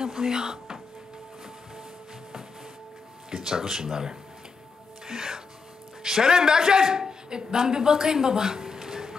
Nerede bu ya? Git çakır şunları. Şirin Bekir! E, Ben bir bakayım baba.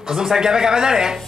Kızım sen gebe gebe nereye?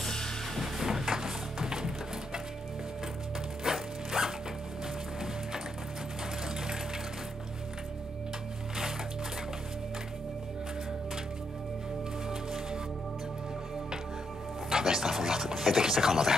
Tövbe estağfurullah. Evde kimse kalmadı.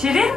Şirin.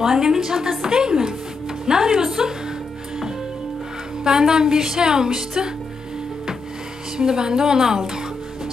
O annemin çantası değil mi? Ne arıyorsun? Benden bir şey almıştı. Şimdi ben de onu aldım.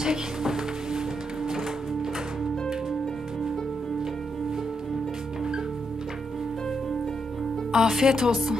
Çek. Afiyet olsun.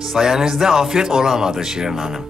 Sayenizde afiyet olamadı Şirin Hanım.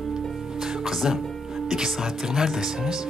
Kızım, iki saattir neredesiniz?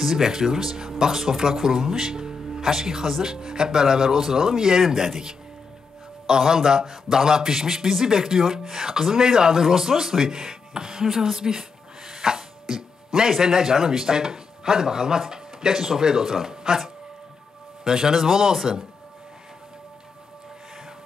Sizi bekliyoruz. Bak sofra kurulmuş. Her şey hazır. Hep beraber oturalım yiyelim dedik. Ahan da dana pişmiş bizi bekliyor. Kızım neydi adı? Ros Ros mu? Roast beef. Ha, neyse ne canım işte. Hadi bakalım hadi. Geçin sofraya da oturalım. Hadi. Neşeniz bol olsun.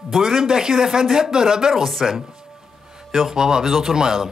Buyurun Bekir Efendi hep beraber olsun. Yok baba biz oturmayalım.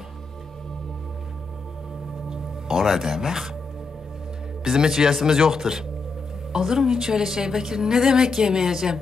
O ne demek? Bizim hiç yiyesimiz yoktur. Olur mu hiç öyle şey Bekir? Ne demek yemeyeceğim?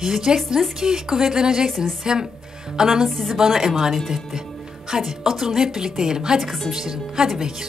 Yiyeceksiniz ki kuvvetleneceksiniz. Hem ananız sizi bana emanet etti. Hadi oturun hep birlikte yiyelim. Hadi kızım Şirin. Hadi Bekir.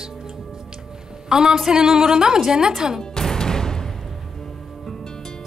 Anam senin umurunda mı Cennet Hanım?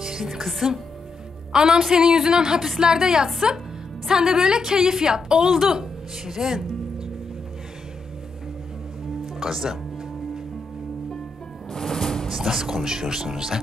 Şirin kızım. Anam senin yüzünden hapislerde yatsın. Sen de böyle keyif yap. Oldu. Şirin. Kızım. Siz nasıl konuşuyorsunuz ha?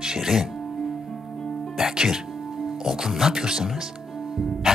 Şirin. Bekir. Oğlum ne yapıyorsunuz? Ha?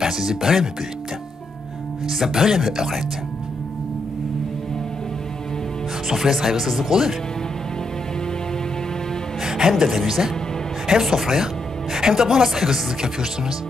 Ben sizi böyle mi büyüttüm? Size böyle mi öğrettim? Sofraya saygısızlık olur. Hem dedenize, hem sofraya, hem de bana saygısızlık yapıyorsunuz.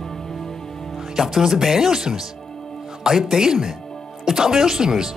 Yaptığınızı beğeniyorsunuz. Ayıp değil mi? Utanmıyorsunuz.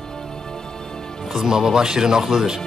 Kızma baba Şirin haklıdır.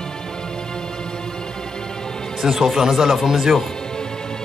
Sizin sofranıza lafımız yok.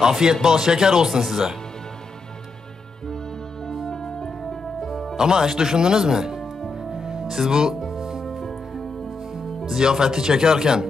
Afiyet bal şeker olsun size. Ama hiç düşündünüz mü? Siz bu ziyafeti çekerken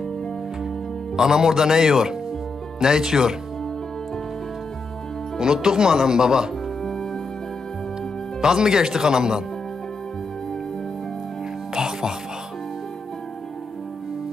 anam orada ne yiyor, ne içiyor? Unuttuk mu anam baba? Vaz mı geçtik anamdan?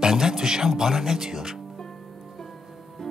Benden düşen bana ne diyor?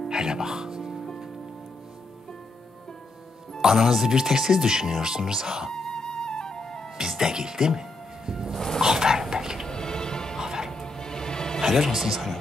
Hele bak. Ananızı bir tek siz düşünüyorsunuz ha. Biz değil değil mi? Aferin Bekir. Aferin. Helal olsun sana.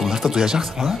Bunları da duyacaksın ha.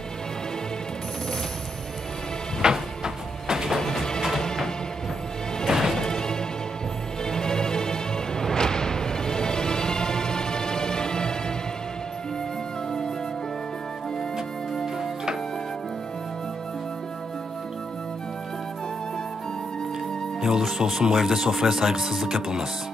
Ne olursa olsun bu evde sofraya saygısızlık yapılmaz.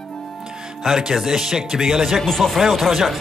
Herkes eşek gibi gelecek bu sofraya oturacak.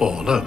Oğlum.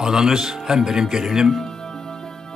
Ananız hem benim gelinim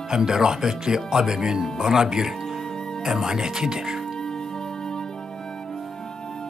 hem de rahmetli abemin bana bir emanetidir.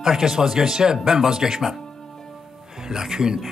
Herkes vazgeçse ben vazgeçmem. Lakin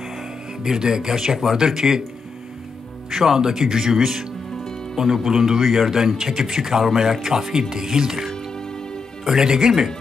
bir de gerçek vardır ki şu andaki gücümüz onu bulunduğu yerden çekip çıkarmaya kafi değildir. Öyle değil mi?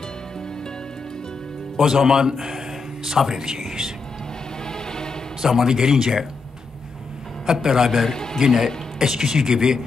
O zaman sabredeceğiz. Zamanı gelince hep beraber yine eskisi gibi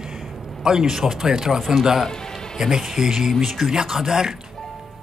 aynı sofra etrafında yemek yiyeceğimiz güne kadar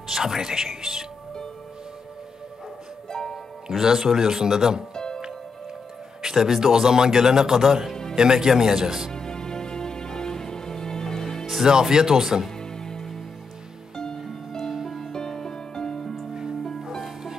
sabredeceğiz. Güzel söylüyorsun dedem. İşte biz de o zaman gelene kadar yemek yemeyeceğiz. Size afiyet olsun.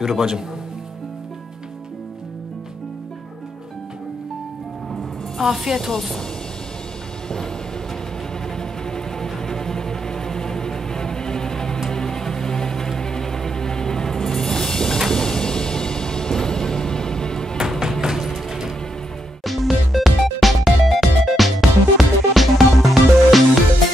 Yürü bacım. Afiyet olsun.